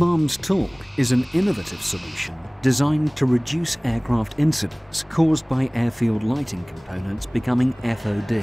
MALMS Torque is an innovative solution designed to reduce aircraft incidents caused by airfield lighting components becoming FOD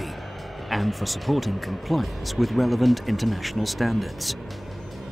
and for supporting compliance with relevant international standards.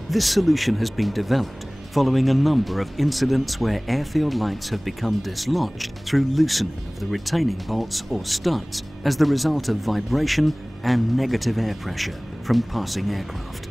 This solution has been developed following a number of incidents where airfield lights have become dislodged through loosening of the retaining bolts or studs as the result of vibration and negative air pressure from passing aircraft.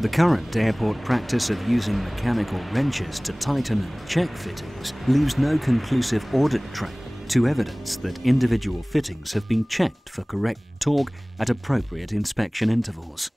The current airport practice of using mechanical wrenches to tighten and check fittings leaves no conclusive audit trail to evidence that individual fittings have been checked for correct torque at appropriate inspection intervals.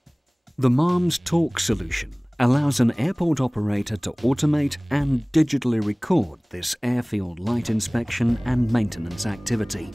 The MALMS Torque solution allows an airport operator to automate and digitally record this airfield light inspection and maintenance activity.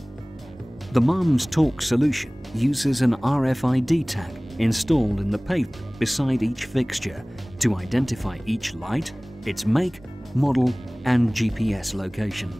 The MALMS Torque solution uses an RFID tag installed in the pavement beside each fixture to identify each light, its make, model and GPS location.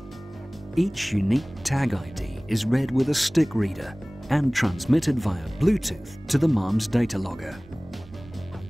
Each unique tag ID is read with a stick reader and transmitted via Bluetooth to the MALMS data logger.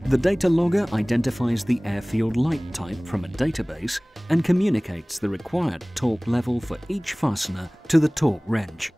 The data logger identifies the airfield light type from a database and communicates the required torque level for each fastener to the torque wrench.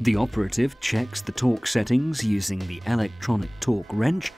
The operative checks the torque settings using the electronic torque wrench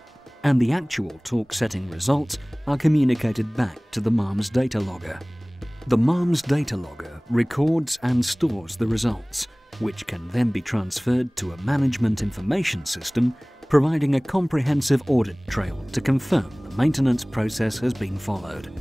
and the actual torque setting results are communicated back to the MALMS data logger. The MALMS data logger records and stores the results, which can then be transferred to a management information system providing a comprehensive audit trail to confirm the maintenance process has been followed.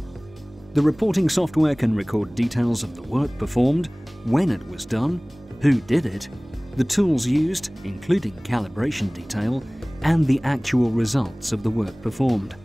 The reporting software can record details of the work performed, when it was done, who did it, the tools used, including calibration detail, and the actual results of the work performed.